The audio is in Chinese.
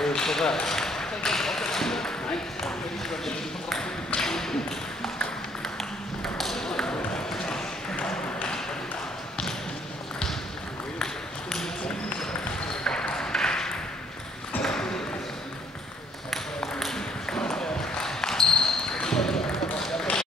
这是破坏